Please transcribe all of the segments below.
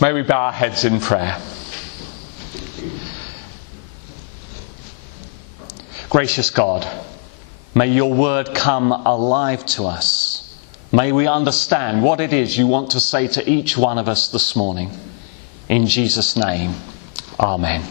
May we bow our heads in prayer. Gracious God, may your word come alive to us. May we understand what it is you want to say to each one of us this morning. In Jesus' name, Amen.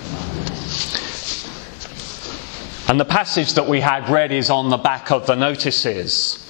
And the passage that we had read is on the back of the notices.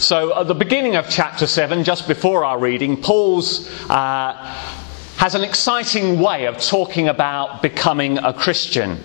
So, at the beginning of chapter 7, just before our reading, Paul's uh, has an exciting way of talking about becoming a Christian.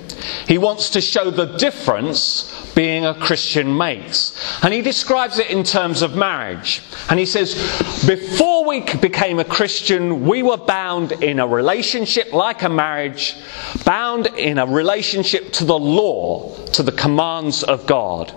He wants to show the difference being a Christian makes. And he describes it in terms of marriage. And he says, before we became a Christian, we were bound in a relationship like a marriage, bound in a relationship to the law, to the commands of God.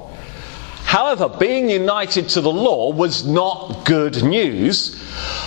However, being united to the law was not good news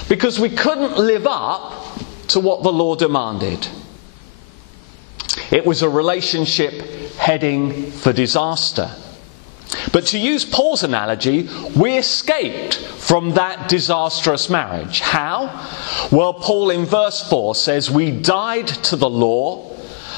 because we couldn't live up to what the law demanded. It was a relationship heading for disaster. But to use Paul's analogy, we escaped from that disastrous marriage. How? Well, Paul in verse 4 says, We died to the law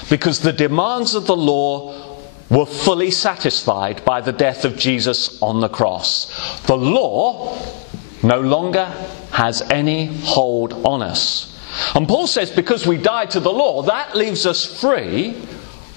because the demands of the law were fully satisfied by the death of Jesus on the cross. The law no longer has any hold on us. And Paul says because we died to the law, that leaves us free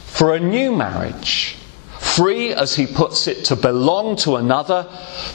for a new marriage. Free, as he puts it, to belong to another,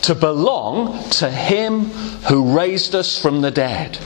to belong to him who raised us from the dead.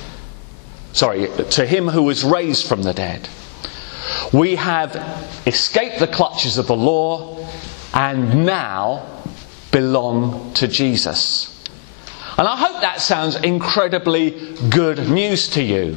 Sorry, to him who was raised from the dead. We have escaped the clutches of the law and now belong to Jesus. And I hope that sounds incredibly good news to you.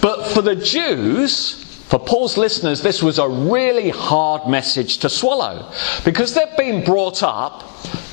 But for the Jews, for Paul's listeners, this was a really hard message to swallow because they've been brought up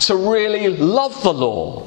to really love the law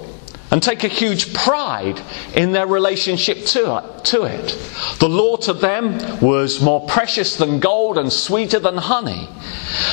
and take a huge pride in their relationship to, it. The law to them was more precious than gold and sweeter than honey.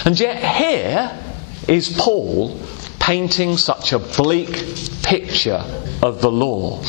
And yet, here is Paul painting such a bleak picture of the law.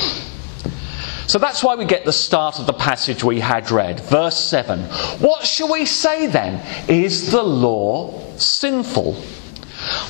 So that's why we get the start of the passage we had read, verse 7. What shall we say then? Is the law sinful?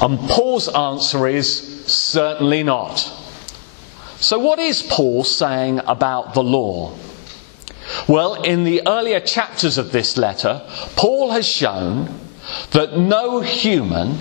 And Paul's answer is certainly not. So, what is Paul saying about the law? Well, in the earlier chapters of this letter, Paul has shown that no human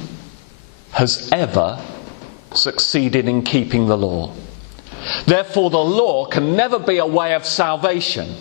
has ever succeeded in keeping the law. Therefore, the law can never be a way of salvation.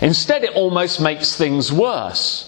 Instead, it almost makes things worse.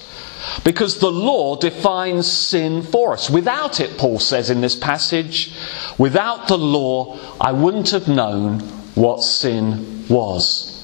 Because the law defines sin for us. Without it, Paul says in this passage, without the law, I wouldn't have known what sin was.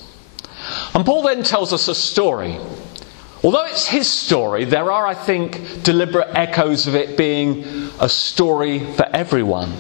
And Paul then tells us a story Although it's his story, there are, I think, deliberate echoes of it being a story for everyone.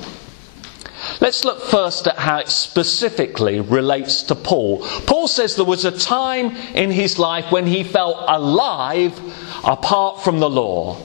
Let's look first at how it specifically relates to Paul. Paul says there was a time in his life when he felt alive apart from the law.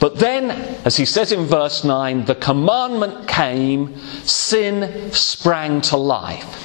But then, as he says in verse 9, the commandment came, sin sprang to life.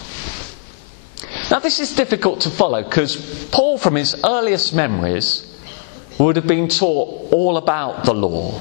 Now, this is difficult to follow because Paul, from his earliest memories, would have been taught all about the law.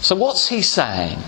So, what's he saying?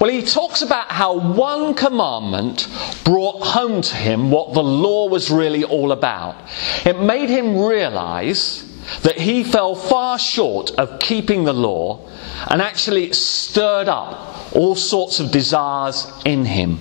Well, he talks about how one commandment brought home to him what the law was really all about. It made him realize that he fell far short of keeping the law and actually stirred up all sorts of desires in him.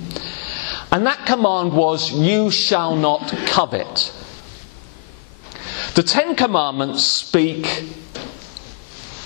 And that command was, You shall not covet. The Ten Commandments speak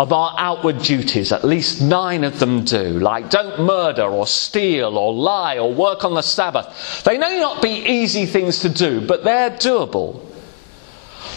of our outward duties, at least nine of them do, like don't murder or steal or lie or work on the Sabbath. They may not be easy things to do, but they're doable.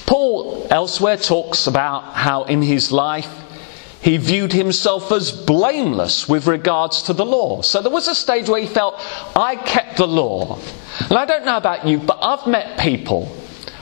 Paul elsewhere talks about how in his life he viewed himself as blameless with regards to the law. So there was a stage where he felt, I kept the law. And I don't know about you, but I've met people,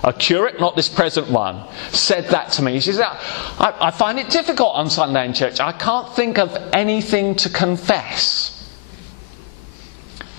a curate, not this present one, said that to me. He said, I, I find it difficult on Sunday in church. I can't think of anything to confess.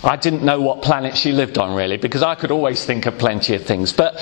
I didn't know what planet she lived on, really, because I could always think of plenty of things. But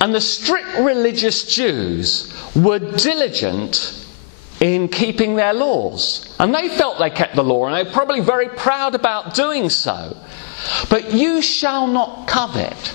And the strict religious Jews were diligent in keeping their laws. And they felt they kept the law, and they were probably very proud about doing so. But you shall not covet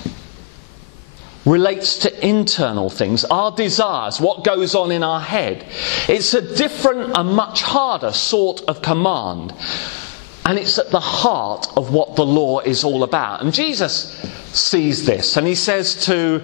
relates to internal things, our desires, what goes on in our head. It's a different and much harder sort of command. And it's at the heart of what the law is all about. And Jesus sees this and he says to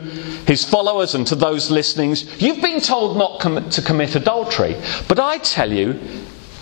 his followers and to those listening, You've been told not com- to commit adultery, but I tell you,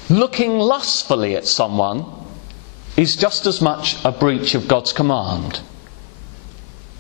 looking lustfully at someone is just as much a breach of God's command.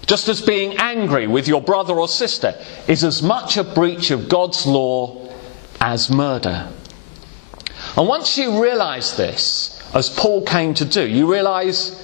Just as being angry with your brother or sister is as much a breach of God's law as murder. And once you realize this, as Paul came to do, you realize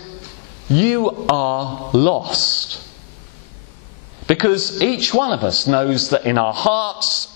you are lost. Because each one of us knows that in our hearts,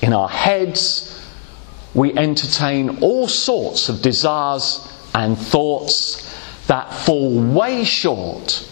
in our heads, we entertain all sorts of desires and thoughts that fall way short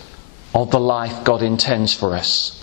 of the life God intends for us.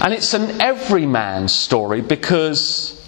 And it's an everyman story because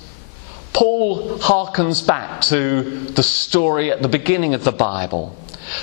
Paul harkens back to the story at the beginning of the Bible.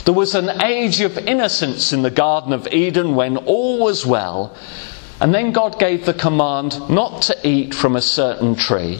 There was an age of innocence in the Garden of Eden when all was well, and then God gave the command not to eat from a certain tree.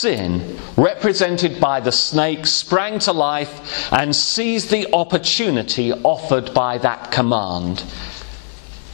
Sin, represented by the snake, sprang to life and seized the opportunity offered by that command.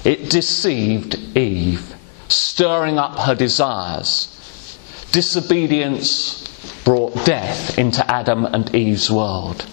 It deceived Eve, stirring up her desires. Disobedience brought death into Adam and Eve's world.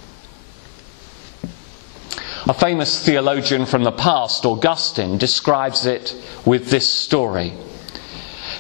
A famous theologian from the past, Augustine, describes it with this story.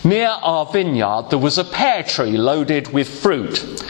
Near our vineyard, there was a pear tree loaded with fruit.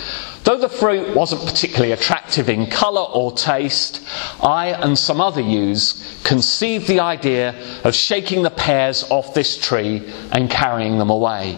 Though the fruit wasn't particularly attractive in colour or taste, I and some other youths conceived the idea of shaking the pears off this tree and carrying them away.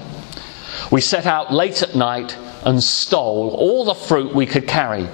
We set out late at night and stole all the fruit we could carry.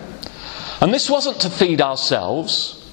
And this wasn't to feed ourselves.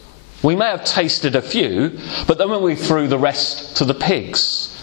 We may have tasted a few, but then we threw the rest to the pigs.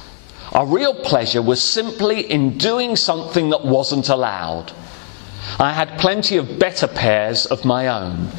Our real pleasure was simply in doing something that wasn't allowed. I had plenty of better pears of my own.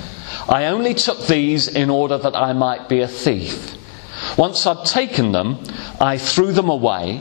I only took these in order that I might be a thief. Once I'd taken them, I threw them away,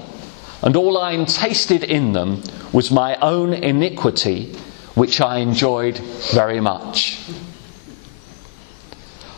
and all I tasted in them was my own iniquity, which I enjoyed very much.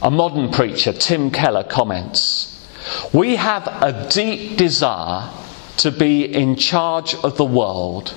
A modern preacher, Tim Keller, comments We have a deep desire to be in charge of the world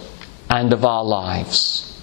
and of our lives.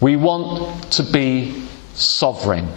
We want to be sovereign.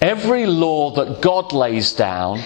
Every law that God lays down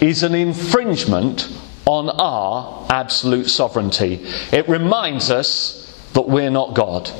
is an infringement on our absolute sovereignty. It reminds us that we're not God.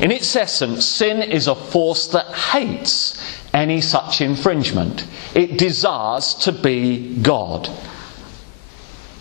In its essence, sin is a force that hates any such infringement. It desires to be God.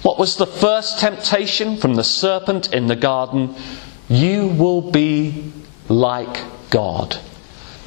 What was the first temptation from the serpent in the garden? You will be like God.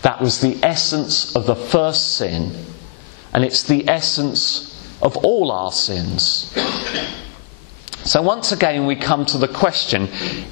That was the essence of the first sin, and it's the essence of all our sins. So, once again, we come to the question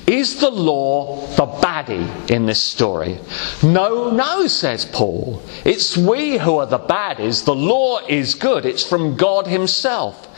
is the law the baddie in this story? No, no, says Paul. It's we who are the baddies. The law is good, it's from God Himself.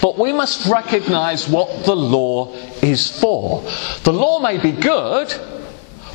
But we must recognize what the law is for. The law may be good,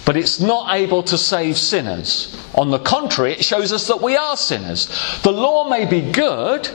but it's not able to save sinners. On the contrary, it shows us that we are sinners. The law may be good,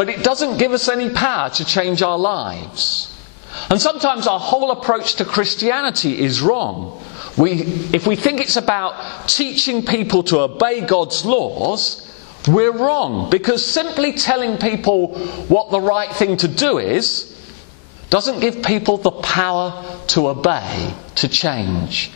but it doesn't give us any power to change our lives. And sometimes our whole approach to Christianity is wrong. We, if we think it's about teaching people to obey God's laws, we're wrong because simply telling people what the right thing to do is doesn't give people the power to obey, to change.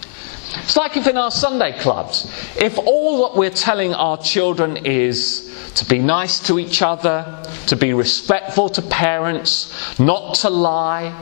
It's like if in our Sunday clubs, if all that we're telling our children is to be nice to each other, to be respectful to parents, not to lie,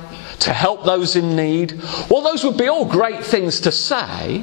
to help those in need, well, those would be all great things to say,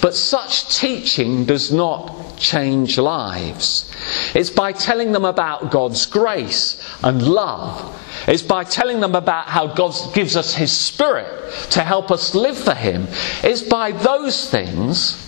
but such teaching does not change lives. It's by telling them about God's grace and love. It's by telling them about how God gives us His Spirit to help us live for Him. It's by those things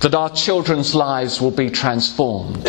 that our children's lives will be transformed.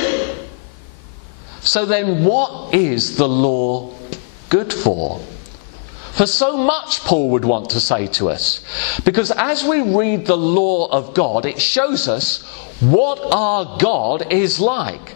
So then, what is the law good for? For so much, Paul would want to say to us. Because as we read the law of God, it shows us what our God is like.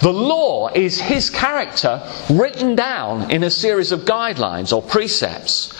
The law is his character written down in a series of guidelines or precepts.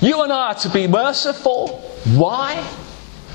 You and I are to be merciful. Why?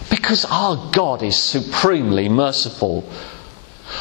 Because our God is supremely merciful.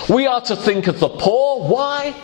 We are to think of the poor. Why?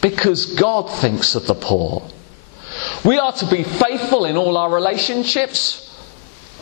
Because God thinks of the poor. We are to be faithful in all our relationships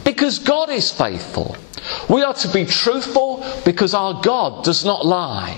because God is faithful. We are to be truthful because our God does not lie.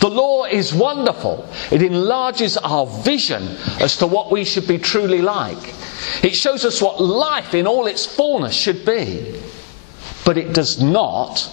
The law is wonderful. It enlarges our vision as to what we should be truly like. It shows us what life in all its fullness should be. But it does not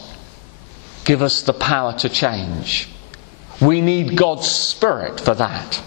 give us the power to change. We need God's Spirit for that.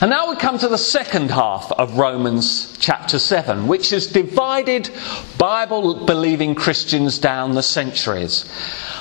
And now we come to the second half of Romans chapter 7, which has divided Bible believing Christians down the centuries.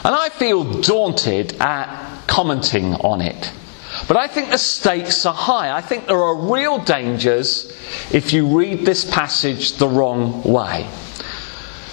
And I feel daunted at commenting on it. But I think the stakes are high. I think there are real dangers if you read this passage the wrong way.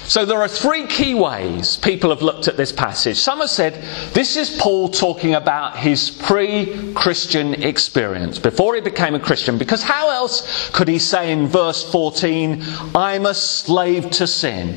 So there are three key ways people have looked at this passage. Some have said this is Paul talking about his pre Christian experience, before he became a Christian, because how else could he say in verse 14, I'm a slave to sin?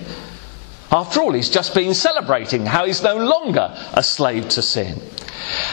After all, he's just been celebrating how he's no longer a slave to sin.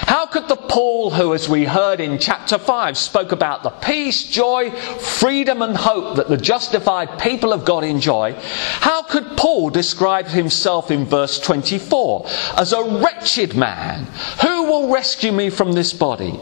How could the Paul who, as we heard in chapter 5, spoke about the peace, joy, freedom, and hope that the justified people of God enjoy, how could Paul describe himself in verse 24 as a wretched man? Who will rescue me from this body?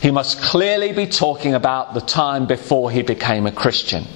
He must clearly be talking about the time before he became a Christian.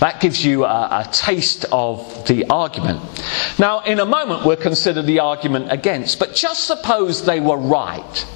That gives you a, a, taste of the argument. Now, in a moment, we'll consider the argument against, but just suppose they were right.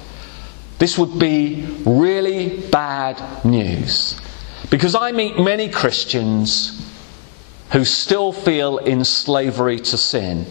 This would be really bad news. Because I meet many Christians who still feel in slavery to sin.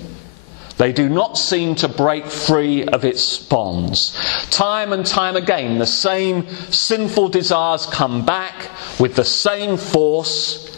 They do not seem to break free of its bonds. Time and time again, the same sinful desires come back with the same force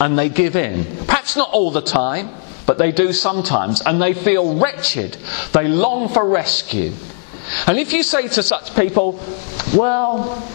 and they give in. Perhaps not all the time, but they do sometimes, and they feel wretched. They long for rescue. And if you say to such people, well,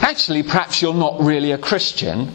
actually, perhaps you're not really a Christian,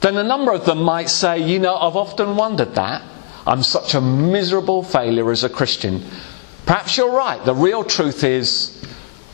then a number of them might say, you know, I've often wondered that. I'm such a miserable failure as a Christian. Perhaps you're right. The real truth is,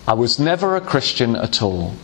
I was never a Christian at all.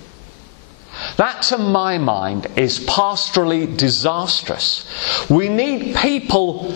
That, to my mind, is pastorally disastrous. We need people,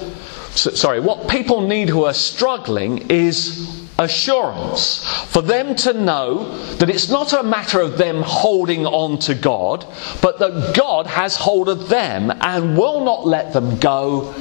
sorry, what people need who are struggling is assurance for them to know that it's not a matter of them holding on to God, but that God has hold of them and will not let them go,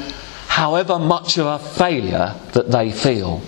however much of a failure that they feel.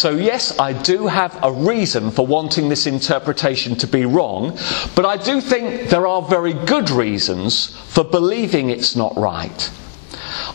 So, yes, I do have a reason for wanting this interpretation to be wrong, but I do think there are very good reasons for believing it's not right.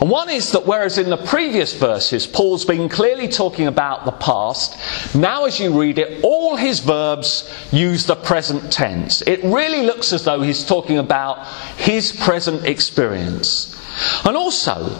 And one is that whereas in the previous verses Paul's been clearly talking about the past, now as you read it, all his verbs use the present tense. It really looks as though he's talking about his present experience. And also,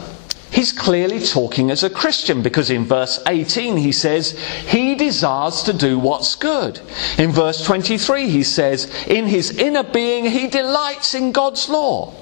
He's clearly talking as a Christian because in verse 18 he says, He desires to do what's good. In verse 23 he says, In his inner being he delights in God's law.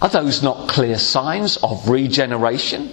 Are those not clear signs of regeneration?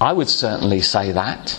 I would certainly say that.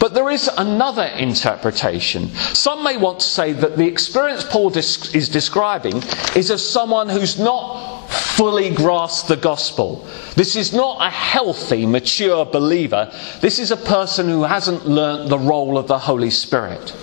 But there is another interpretation. Some may want to say that the experience Paul is describing is of someone who's not fully grasp the gospel. This is not a healthy, mature believer. This is a person who hasn't learnt the role of the Holy Spirit.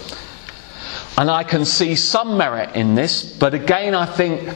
And I can see some merit in this, but again, I think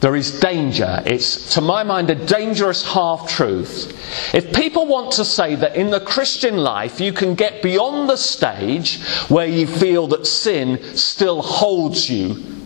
there is danger. It's, to my mind, a dangerous half truth. If people want to say that in the Christian life you can get beyond the stage where you feel that sin still holds you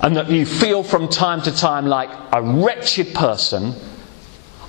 and that you feel from time to time like a wretched person,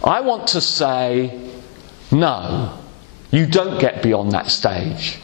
I want to say, no, you don't get beyond that stage.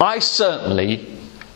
I certainly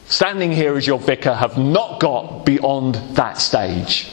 standing here as your vicar, have not got beyond that stage.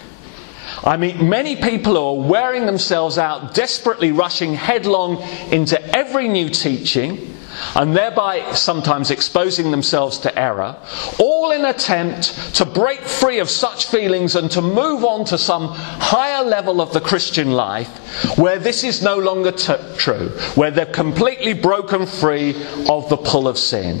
I meet many people who are wearing themselves out, desperately rushing headlong into every new teaching, and thereby sometimes exposing themselves to error, all in attempt to break free of such feelings and to move on to some higher level of the Christian life where this is no longer t- true, where they're completely broken free of the pull of sin.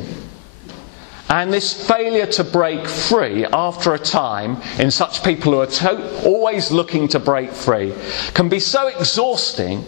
And this failure to break free after a time in such people who are to- always looking to break free can be so exhausting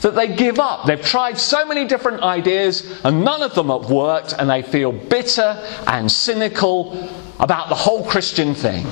that they give up. They've tried so many different ideas and none of them have worked, and they feel bitter and cynical about the whole Christian thing.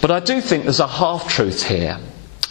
But I do think there's a half truth here.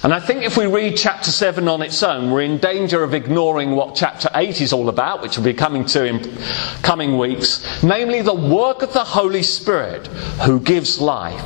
And I think if we read chapter 7 on its own, we're in danger of ignoring what chapter 8 is all about, which will be coming to in coming weeks, namely the work of the Holy Spirit who gives life.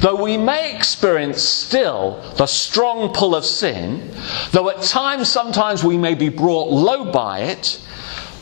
Though we may experience still the strong pull of sin, though at times sometimes we may be brought low by it,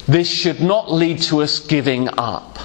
this should not lead to us giving up.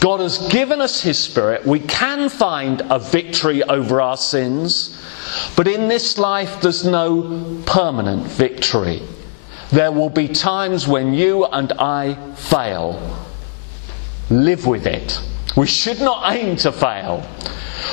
God has given us His Spirit. We can find a victory over our sins. But in this life, there's no permanent victory. There will be times when you and I fail. Live with it. We should not aim to fail.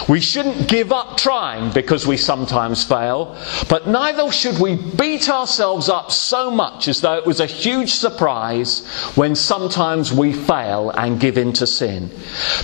We shouldn't give up trying because we sometimes fail, but neither should we beat ourselves up so much as though it was a huge surprise when sometimes we fail and give in to sin.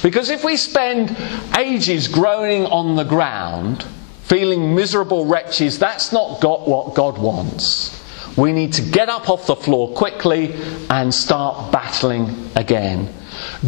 Because if we spend ages groaning on the ground, feeling miserable wretches, that's not got what God wants. We need to get up off the floor quickly and start battling again.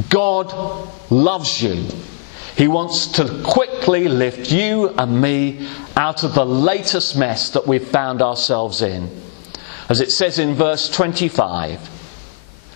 God loves you. He wants to quickly lift you and me out of the latest mess that we've found ourselves in. As it says in verse 25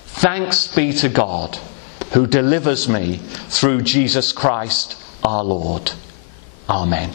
Thanks be to God who delivers me through Jesus Christ our Lord. Amen.